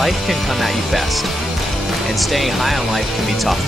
Life can come at you fast, and staying high on life can be tough.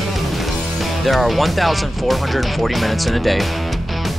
There are 1,440 minutes in a day,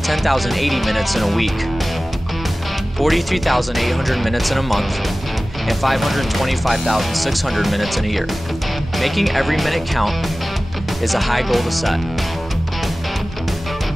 10,080 minutes in a week, 43,800 minutes in a month, and 525,600 minutes in a year. Making every minute count is a high goal to set.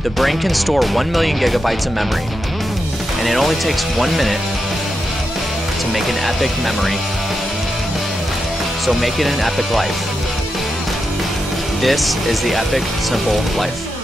The brain can store 1 million gigabytes of memory, and it only takes one minute to make an epic memory. So make it an epic life. This is the Epic Simple Life.